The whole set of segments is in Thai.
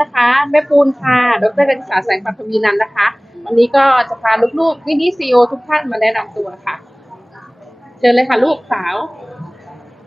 นะคะแม่ปูนค่ะ ดรกันษาแสงปัทวีนันท์นะคะ วันนี้ก็จะพาลูกๆวินิซีโอทุกท่านมาแนะนำตัวค่ะ เชิญเลยค่ะลูกสาว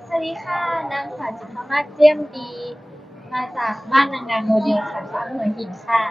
สวัสดีค่ะ นางสาวจิตรมาศเจียมดี มาจากบ้านนางงามโมเดลค่ะร้านหัวหินค่ะ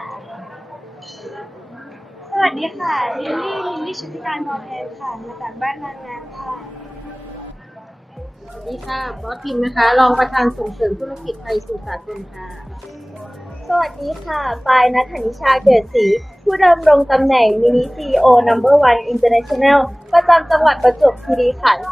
สวัสดีค่ะ ลิลลี่ ลิลลี่ชุติการมอแพนค่ะ มาจากบ้านนางงามค่ะ สวัสดีค่ะ บอสพิมนะคะ รองประธานส่งเสริมธุรกิจไทยสู่สากลค่ะ สวัสดีค่ะปายนัทนิชาเกิดศรีผู้ดำรงตำแหน่งมินิซีโอ number one international ประจำจังหวัดประจวบคีรีขันธ์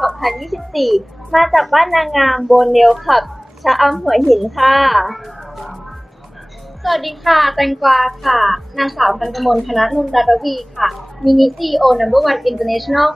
2024 มาจากบ้านนางงามโบนเนลขับ ชะอำหัวหินค่ะ สวัสดีค่ะ แตงกวาค่ะ นางสาวพันกมลคณะนุนดารวีค่ะ มินิซีโอ number one international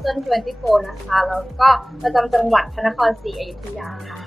2024 นะคะ แล้วก็ประจำจังหวัดพระนครศรีอยุธยาค่ะ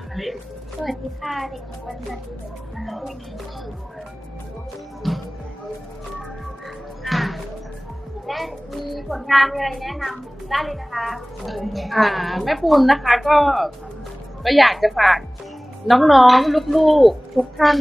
สวัสดีค่ะ เด็กหญิงวันจันทร์และมีผลงานมีอะไรแนะนำได้เลยนะคะ อ่า แม่ปูนนะคะก็ก็อยากจะฝากน้องๆ ลูกๆ ทุกท่าน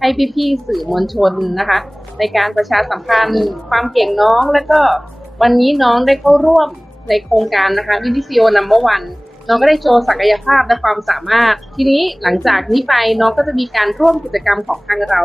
ให้พี่ๆสื่อมวลชนนะคะ ในการประชาสัมพันธ์ความเก่งน้องแล้วก็วันนี้น้องได้เข้าร่วมในโครงการนะคะวินิซิโอนัมเบอร์วันน้องก็ได้โชว์ศักยภาพและความสามารถ ทีนี้หลังจากนี้ไปน้องก็จะมีการร่วมกิจกรรมของทางเรา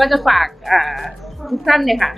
ก็จะฝากทุกท่านเนี่ยค่ะ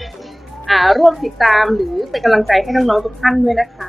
ร่วมติดตามหรือเป็นกำลังใจให้น้องๆทุกท่านด้วยนะคะ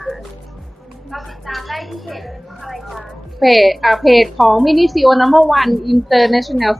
เราติดตามได้ที่เพจอะไรคะเพจอ่าเพจของ Mini CEO Number One International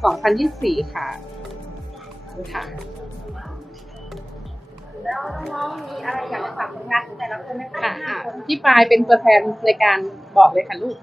2024ค่ะค่ะ แล้วน้องๆมีอะไรอยากจะฝากผลงานของแต่ละคนไหมคะค่ะอะพี่ปายเป็นตัวแทนในการบอกเลยค่ะลูก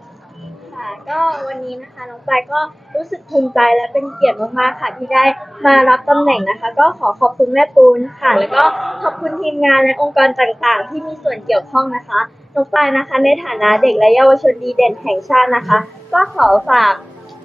ค่ะ ก็วันนี้นะคะน้องปายก็รู้สึกภูมิใจและเป็นเกียรติมากๆค่ะ ที่ได้มารับตำแหน่งนะคะ ก็ขอขอบคุณแม่ปูนค่ะ แล้วก็ขอบคุณทีมงานและองค์กรต่างๆ ที่มีส่วนเกี่ยวข้องนะคะน้องปายนะคะ ในฐานะเด็กและเยาวชนดีเด่นแห่งชาตินะคะ ก็ขอฝาก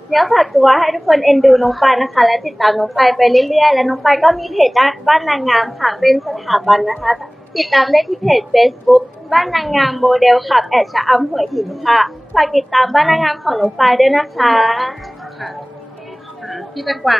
เนื้อฝากตัวให้ทุกคนเอ็นดูน้องปายนะคะ และติดตามน้องปายไปเรื่อยๆ และน้องปายก็มีเพจบ้านนางงามค่ะเป็นสถาบันนะคะ ติดตามได้ที่เพจ Facebook บ้านนางงามโมเดลขับแอดชะอำหัวหินค่ะ ฝากติดตามบ้านนางงามของน้องปายด้วยนะคะ ค่ะอ่าพี่แตงกวา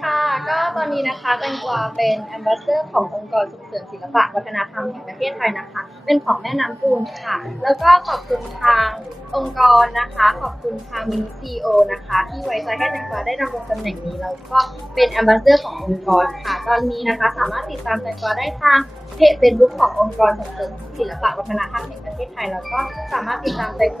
ค่ะ ก็ตอนนี้นะคะแตงกวาเป็นแอมบาสเดอร์ขององค์กรส่งเสริมศิลปะวัฒนธรรมแห่งประเทศไทยนะคะ เป็นของแม่น้ำปูนค่ะ แล้วก็ขอบคุณทาง องค์กรนะคะ ขอบคุณทางมินิซีโอนะคะ ที่ไว้ใจให้แตงกวาได้ดำรงตำแหน่งนี้แล้วก็เป็นแอมบาสเดอร์ขององค์กรค่ะ ตอนนี้นะคะสามารถติดตามแตงกวาได้ทางเพจเฟซบุ๊กขององค์กรส่งเสริมศิลปะวัฒนธรรมแห่งประเทศไทย แล้วก็สามารถติดตามแตงก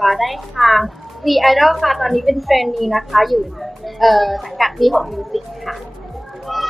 วาได้ทาง V Idol ค่ะ ตอนนี้เป็นเทรนนีนะคะ อยู่เอ่อสังกัด V6 Music ค่ะ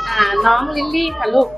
อ่าน้องลิลลี่ค่ะลูก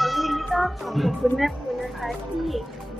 น้องลิลลี่ก็ขอขอบคุณแม่ปูนะคะที่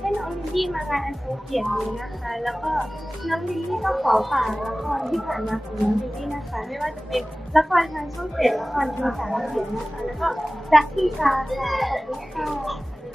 ให้น้องลิลลี่มางานอันทรงเกียรตินี้นะคะ แล้วก็น้องลิลลี่ก็ขอฝากละครที่ผ่านมาของน้องลิลลี่นะคะ ไม่ว่าจะเป็นละครทางช่องเจ็ดละครทางสารคดีนะคะ แล้วก็รักที่ตาค่ะขอบคุณค่ะ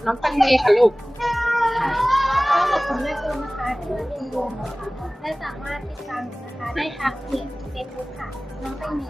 น้องตังเมค่ะลูกก็ขอบคุณแม่ตูนนะคะที่มาเรียนรู้นะคะและสามารถติดตามนะคะได้ทางเพจเฟซบุ๊กค่ะ น้องแตงเม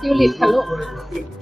ทิวลิปค่ะลูก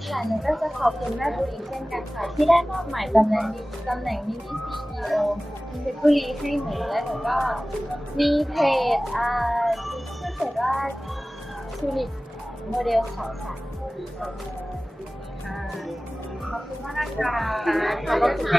ค่ะหนูก็จะขอบคุณแม่บุรีเช่นกันค่ะ ที่ได้มอบหมายตำแหน่งนี้ตำแหน่งมินิซีอีโอเพชรบุรีให้หนูและหนูก็มีเพจอ่าชื่อเพจว่าทูลิปโมเดลเขาค่ะค่ะขอบคุณมากนะคะขอบคุณค่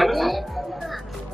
ะ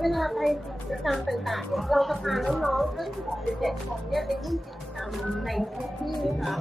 วลาไปกิจกรรมต่างๆ เราจะพาน้องๆทั้ง16 17คนเนี่ยไปร่วมกิจกรรมในพื้นที่ค่ะ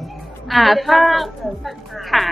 อ่าถ้าค่ะ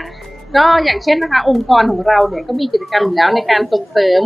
ก็อย่างเช่นนะคะ องค์กรของเราเนี่ยก็มีกิจกรรมอยู่แล้วในการส่งเสริม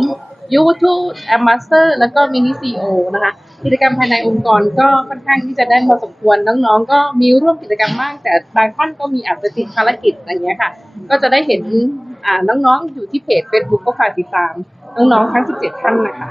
ยูทูบแอมบาสเตอร์แล้วก็มินิซีโอนะคะกิจกรรมภายในองค์กรก็ค่อนข้างที่จะได้พอสมควรน้องๆ ก็มีร่วมกิจกรรมมากแต่บางท่านก็มีอาจจะติดภารกิจอะไรเงี้ยค่ะ ก็จะได้เห็นอ่าน้องๆอยู่ที่เพจ Facebook ก็ฝากติดตาม น้องๆทั้ง 17 ท่านนะคะ